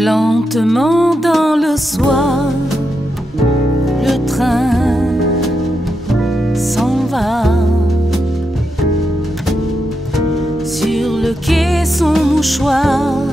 Lentement dans le soir, le train s'en va. Sur le quai, son mouchoir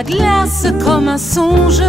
la glace comme un songe,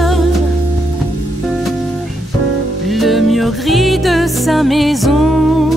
le mur gris de sa maison.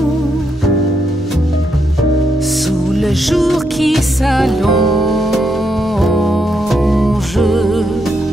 Sous le jour qui s'allonge,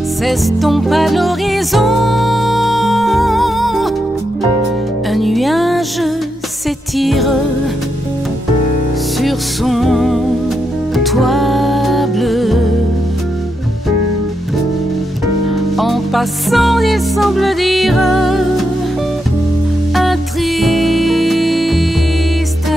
s'estompe à l'horizon. Un nuage s'étire sur son passant, il semble dire un triste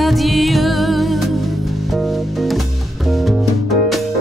adieu.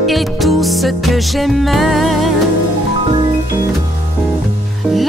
Et tout ce que j'aimais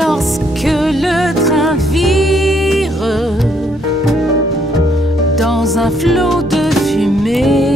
lorsque le train vire dans un flot de fumée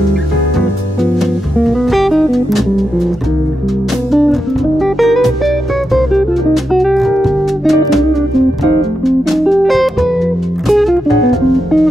Et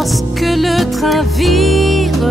lorsque le train vire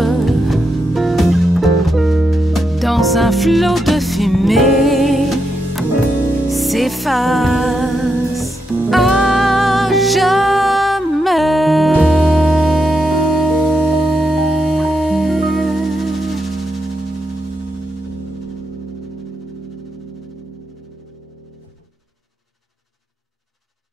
dans un flot de fumée s'efface. Ah.